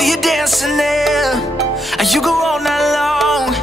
SNL. You dancing there And you go all night long.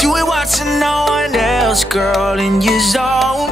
You ain't watching no one else, girl, in your zone.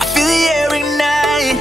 I feel the air ignite.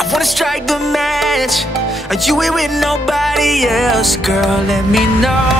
I wanna strike the match. You ain't with nobody else, girl, let me know.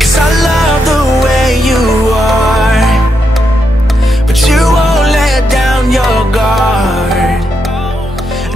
Cause I love the way you are. But you won't let down your guard.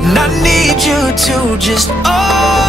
And I need you to just open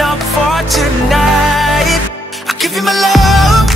up for tonight. I'll give you my love,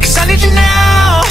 cause I need you now.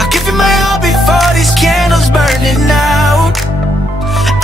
I'll give you my all before these candles burning out.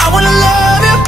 I wanna love you,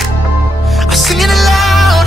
I'll sing it aloud.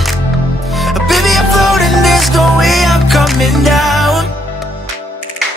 A baby, I'm floating, there's no way I'm coming down.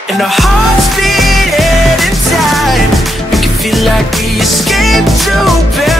And our hearts beating in time Make it feel like we escaped to paradise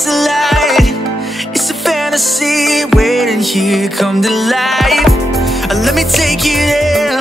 Chase the light It's a fantasy. Waiting here come to life Uh, Let me take you there.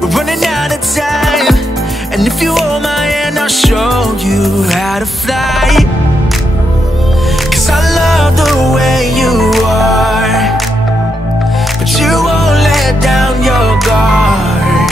We're running out of time. And if you hold my hand I'll show you how to fly. Cause I love the way you are. But you won't let down your guard.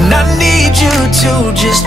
And I need you to just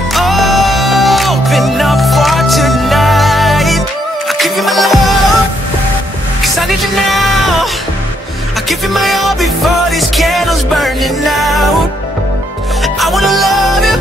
open up Give you my all before these candles burning out. I wanna love you,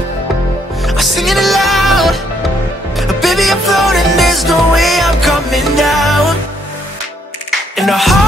I'll sing it aloud. Baby, I'm floating, there's no way I'm coming down. And our hearts